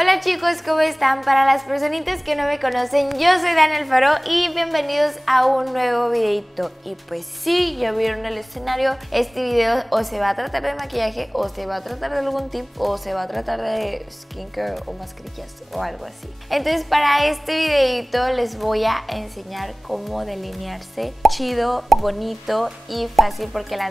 Hola chicos, ¿cómo están? Para las personitas que no me conocen, yo soy Daniel Faro y bienvenidos a un nuevo videito. Y pues sí, ya vieron el escenario, este video o se va a tratar de maquillaje, o se va a tratar de algún tip, o se va a tratar de skincare o mascarillas o algo así. Entonces para este videito les voy a enseñar cómo delinearse chido, bonito y fácil porque la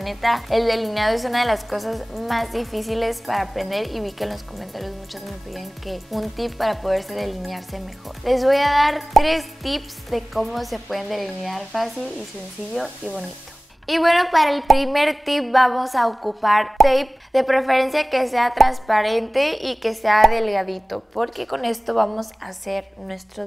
neta el delineado es una de las cosas más difíciles para aprender y vi que en los comentarios muchos me piden que un tip para poderse delinearse mejor. Les voy a dar tres tips de cómo se pueden delinear fácil y sencillo y bonito. Y bueno, para el primer tip vamos a ocupar tape, de preferencia que sea transparente y que sea delgadito, porque con esto vamos a hacer nuestro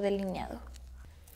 delineado.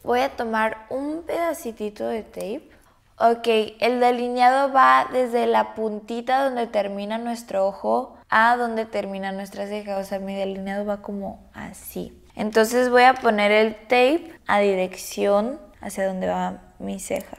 Voy a tomar un pedacito de tape. Ok, el delineado va desde la puntita donde termina nuestro ojo a donde termina nuestra ceja. O sea, mi delineado va como así. Entonces voy a poner el tape a dirección hacia donde va mi ceja.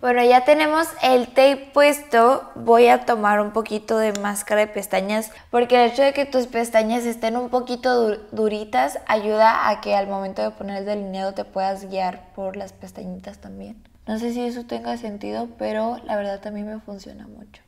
Bueno, ya tenemos el tape puesto. Voy a tomar un poquito de máscara de pestañas porque el hecho de que tus pestañas estén un poquito duritas ayuda a que al momento de poner el delineado te puedas guiar por las pestañitas también. No sé si eso tenga sentido, pero la verdad también me funciona mucho.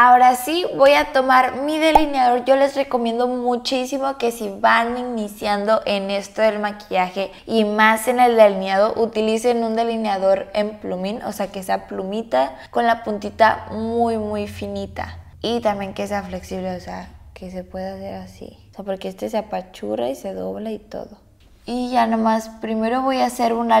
Ahora sí voy a tomar mi delineador. Yo les recomiendo muchísimo que si van iniciando en esto del maquillaje y más en el delineado, utilicen un delineador en plumín, o sea que sea plumita con la puntita muy muy finita. Y también que sea flexible, o sea que se pueda hacer así. O sea, porque este se apachura y se dobla y todo. Y ya nomás, primero voy a hacer una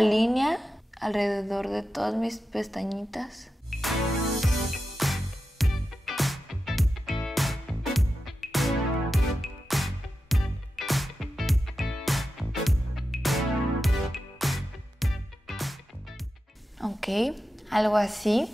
línea alrededor de todas mis pestañitas. Ok, algo así.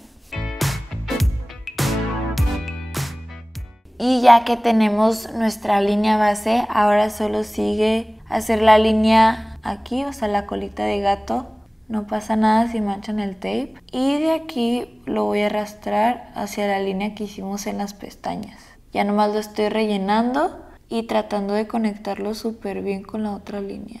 Y ya que tenemos nuestra línea base, ahora solo sigue hacer la línea aquí, o sea, la colita de gato. No pasa nada si manchan el tape. Y de aquí lo voy a arrastrar hacia la línea que hicimos en las pestañas. Ya nomás lo estoy rellenando y tratando de conectarlo súper bien con la otra línea.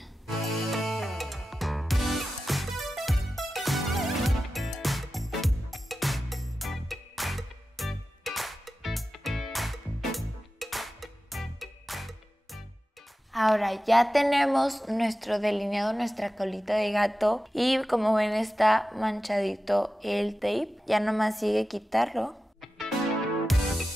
Ahora ya tenemos nuestro delineado, nuestra colita de gato y como ven está manchadito el tape. Ya nomás sigue quitarlo.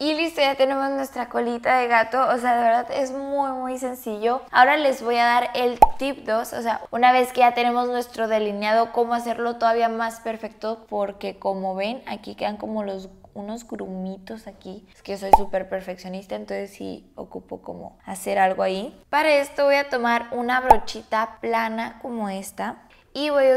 Y listo, ya tenemos nuestra colita de gato, o sea, de verdad es muy muy sencillo. Ahora les voy a dar el tip 2, o sea, una vez que ya tenemos nuestro delineado, cómo hacerlo todavía más perfecto, porque como ven, aquí quedan como los unos grumitos aquí. Es que soy súper perfeccionista, entonces sí ocupo como hacer algo ahí. Para esto voy a tomar una brochita plana como esta y voy a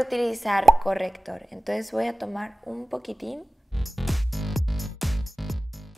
utilizar corrector. Entonces voy a tomar un poquitín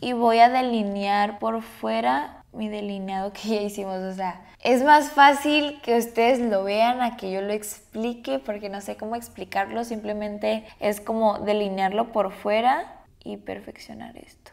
y voy a delinear por fuera mi delineado que ya hicimos. O sea, es más fácil que ustedes lo vean a que yo lo explique porque no sé cómo explicarlo. Simplemente es como delinearlo por fuera y perfeccionar esto.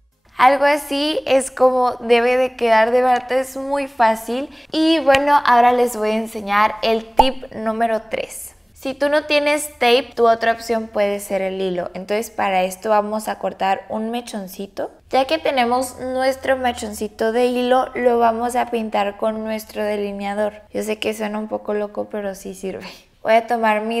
Algo así es como debe de quedar, de verdad es muy fácil. Y bueno, ahora les voy a enseñar el tip número 3. Si tú no tienes tape, tu otra opción puede ser el hilo. Entonces para esto vamos a cortar un mechoncito. Ya que tenemos nuestro mechoncito de hilo, lo vamos a pintar con nuestro delineador. Yo sé que suena un poco loco, pero sí sirve. Voy a tomar mi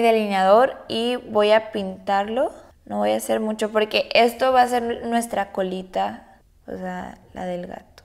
delineador y voy a pintarlo. No voy a hacer mucho porque esto va a ser nuestra colita, o sea, la del gato.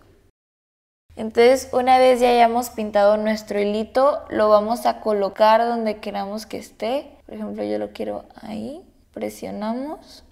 Entonces, una vez ya hayamos pintado nuestro hilito, lo vamos a colocar donde queramos que esté. Por ejemplo, yo lo quiero ahí. Presionamos.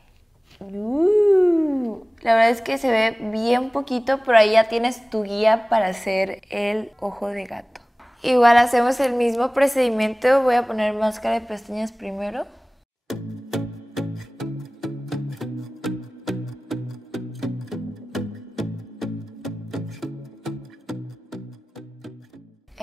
Uh. La verdad es que se ve bien poquito, pero ahí ya tienes tu guía para hacer el ojo de gato. Igual hacemos el mismo procedimiento, voy a poner máscara de pestañas primero.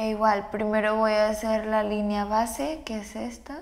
E igual, primero voy a hacer la línea base, que es esta.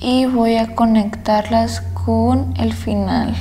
y voy a conectarlas con el final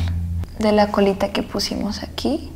de la colita que pusimos aquí.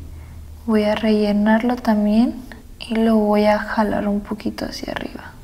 Voy a rellenarlo también y lo voy a jalar un poquito hacia arriba.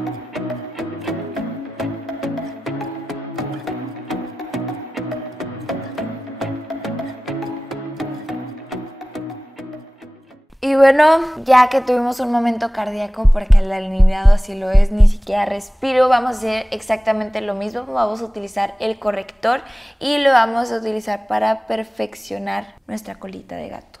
Y bueno, ya que tuvimos un momento cardíaco, porque el alineado así lo es, ni siquiera respiro, vamos a hacer exactamente lo mismo. Vamos a utilizar el corrector y lo vamos a utilizar para perfeccionar nuestra colita de gato.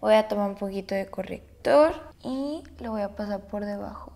Voy a tomar un poquito de corrector y lo voy a pasar por debajo.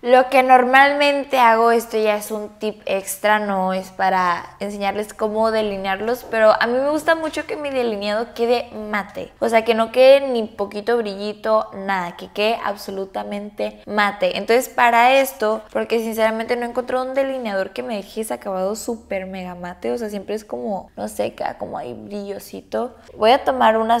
Lo que normalmente hago, esto ya es un tip extra, no es para enseñarles cómo delinearlos, pero a mí me gusta mucho que mi delineado quede mate. O sea, que no quede ni poquito brillito, nada, que quede absolutamente mate. Entonces para esto, porque sinceramente no encontré un delineador que me deje ese acabado súper mega mate, o sea, siempre es como, no sé, queda como ahí brillosito. Voy a tomar una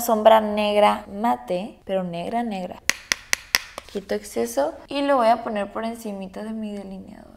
sombra negra mate, pero negra, negra exceso y lo voy a poner por encimita de mi delineador.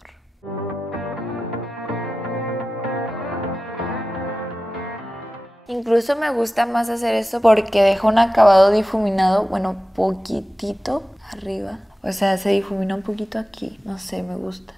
Incluso me gusta más hacer eso porque deja un acabado difuminado, bueno, poquitito arriba. O sea, se difumina un poquito aquí, no sé, me gusta.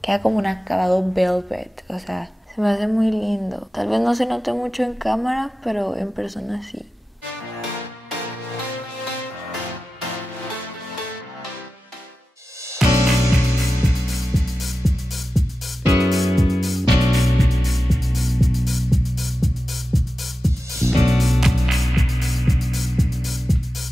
Queda como un acabado velvet, o sea, se me hace muy lindo. Tal vez no se note mucho en cámara, pero en persona sí.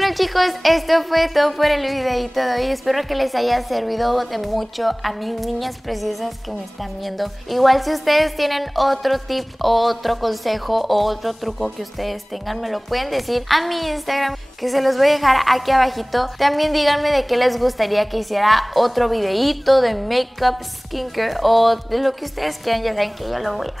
Bueno chicos, esto fue todo por el videito de hoy. Espero que les haya servido de mucho a mis niñas preciosas que me están viendo. Igual si ustedes tienen otro tip o otro consejo o otro truco que ustedes tengan, me lo pueden decir a mi Instagram que se los voy a dejar aquí abajito. También díganme de qué les gustaría que hiciera otro videito de makeup, skincare o de lo que ustedes quieran. Ya saben que yo lo voy a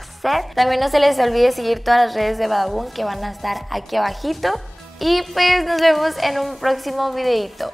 hacer. También no se les olvide seguir todas las redes de Badabun que van a estar aquí abajito. Y pues nos vemos en un próximo videito.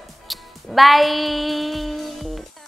Bye.